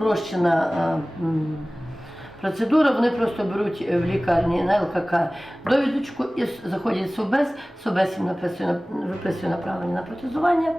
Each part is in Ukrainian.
спрощена е, процедура. Вони просто беруть в лікарні на ЛКК довідочку і заходять в СОБЕС. СОБЕС їм виписує направлення на протезування.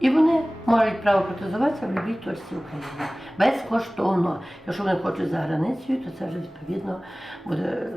І вони мають право протезуватися в будь-якій точці України безкоштовно. Якщо вони хочуть за границею, то це вже відповідно буде е,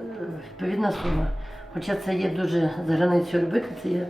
відповідна сума. Хоча це є дуже за границею робити, це є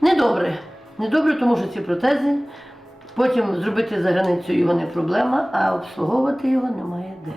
недобре. Недобре, тому що ці протези потім зробити за границю його не проблема, а обслуговувати його немає де.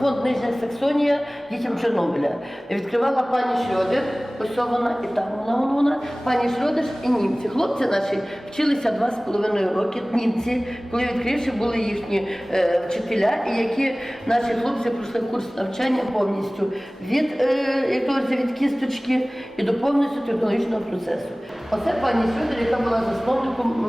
Фонд Нижня Саксонія дітям Чорнобиля. Відкривала пані Шрёдер, ось вона і там вона, вона, вона, пані Шрёдер і німці. Хлопці наші вчилися два з половиною роки. Німці, коли відкривши, були їхні е, вчителя, і які наші хлопці пройшли курс навчання повністю від, е, як говориться, від кісточки і до повністю технологічного процесу. Оце пані Шрёдер, яка була засновником,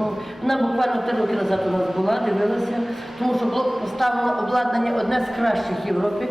ну, вона буквально три роки назад у нас була, дивилася, тому що було поставлено обладнання одне з кращих в Європі.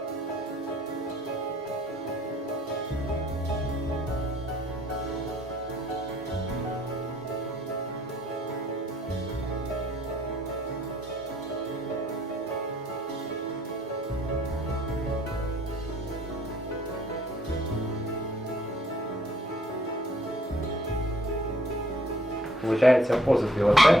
Получається позитив оце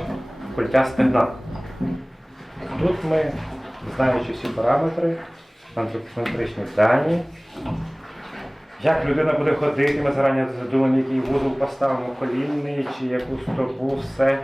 культя стегна. Тут ми, знаючи всі параметри, антропометричні дані, як людина буде ходити, ми зарані задумаємо, який вузол поставимо колінний чи яку стопу, все,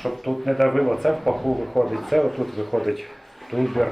щоб тут не давило. Це в паху виходить, це отут виходить тубер.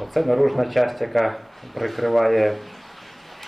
Оце наружна частина, яка прикриває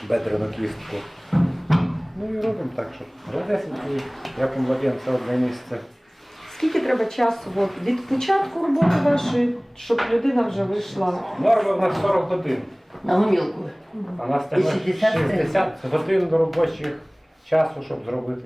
бедрену кістку. Ну і робимо так, щоб гладесенький, як у младенця одне місце. Скільки треба часу от, від початку роботи вашої, щоб людина вже вийшла? Норма в нас 40 годин, На гомілку. а у нас І треба 60 60 годин до робочих часу, щоб зробити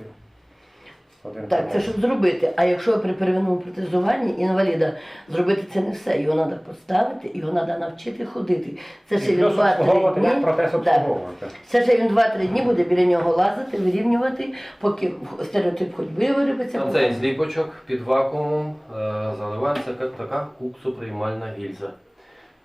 один Так, це щоб зробити. А якщо при первинному протезуванні інваліда зробити це не все. Його треба поставити, його треба навчити ходити. Це ще І він плюс 2-3 обслуговувати, дні. протез обслуговувати. Це ще він 2-3 дні буде біля нього лазити, вирівнювати, поки стереотип ходьби виробиться. На цей зліпочок під вакуумом е, заливається як така куксоприймальна гільза.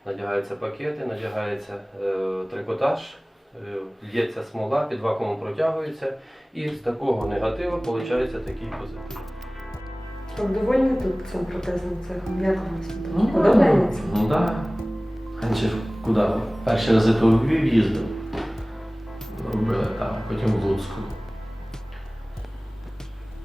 Надягаються пакети, надягається е, трикотаж, е, лється смола, під вакуумом протягується, і з такого негативу виходить такий позитив. Так, довольні тут цим протезним цехом? Як вам подобається? Ну так. Раніше куди? Перші рази то у Львів їздив. Робили там, потім в Луцьку.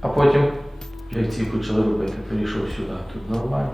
А потім, як ці почали робити, перейшов сюди. Тут нормально.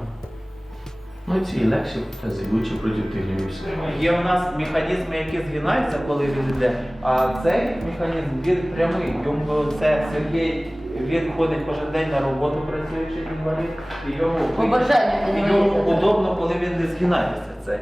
Ну і ці легші, та зайдучі проти тих львівських. Є у нас механізми, які згинаються, коли він йде, а цей механізм він прямий. Йому це Сергій він ходить кожен день на роботу, працюючи інвалід, і йому По бажанню і йому удобно, коли він не згинається. Цей.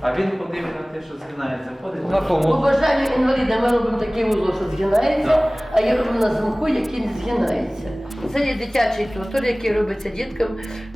А він ходив на те, що згинається, ходить. На По кому? бажанню інваліда ми робимо такий вузол, що згинається, а є робимо на замку, який не згинається. Це є дитячий тутор, який робиться діткам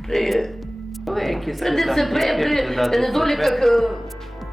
при, Коли при ДЦП, при недоліках, е,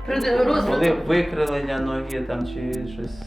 при Коли розвитку. викривлення ноги там чи щось,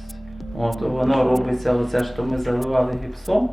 о, то воно робиться, оце що ми заливали гіпсом,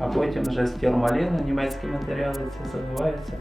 а потім вже з термаліну, німецькі матеріали це заливається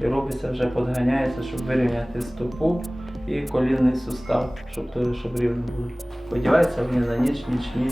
і робиться, вже подганяється, щоб вирівняти стопу і колінний сустав, щоб теж щоб рівно було. Подівається вони на ніч, нічні.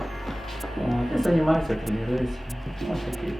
От, і займаються, тренуються. Ось такі.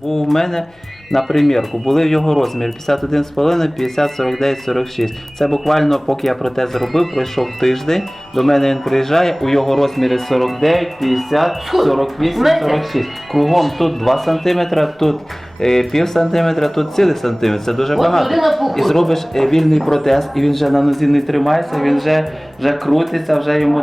Був у мене на примірку. Були в його розмірі 51,5, 50, 49, 46. Це буквально, поки я протез зробив, пройшов тиждень. До мене він приїжджає, у його розмірі 49, 50, 48, 46. Кругом тут 2 см, тут е, пів сантиметра, тут цілий сантиметр. Це дуже багато. І зробиш е, вільний протез, і він вже на нозі не тримається, він вже, вже крутиться, вже йому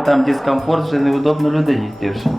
там дискомфорт, вже неудобно людині йти вже.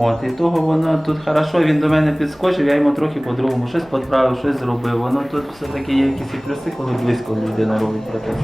От, і того воно тут хорошо, він до мене підскочив, я йому трохи по-другому щось підправив, щось зробив. Воно тут все-таки є якісь і плюси, коли близько людина робить протез.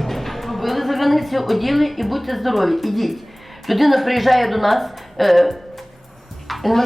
Робили за границею, оділи і будьте здорові. Ідіть. Людина приїжджає до нас, е,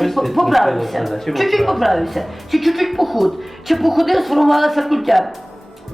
Щось поправився, чуть-чуть поправився? чи чуть-чуть похуд, чи походив, сформувалася культя.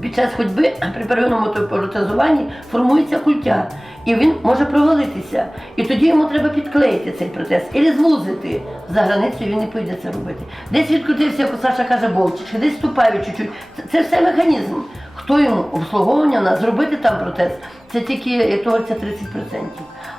Під час ходьби при первинному протезуванні формується культя, і він може провалитися. І тоді йому треба підклеїти цей протез і звузити. За границею він не поїде це робити. Десь відкрутився, як Саша каже, болтик, чи десь ступає чуть-чуть. Це, це все механізм. Хто йому обслуговування на зробити там протез? Це тільки, як говориться, 30%.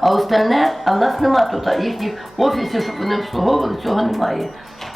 А остальне, а в нас нема тут їхніх офісів, щоб вони обслуговували, цього немає.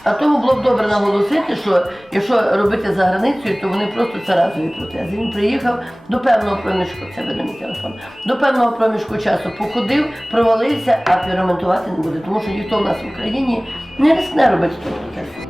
А тому було б добре наголосити, що якщо робити за границею, то вони просто це разові протези. Він приїхав до певного проміжку, це видно мій телефон, до певного проміжку часу походив, провалився, а перемонтувати не буде, тому що ніхто в нас в Україні не рискне робити той протез.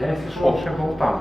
Я, якщо що, ще був там.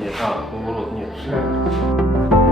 Ні, а, поворот, ні. Ще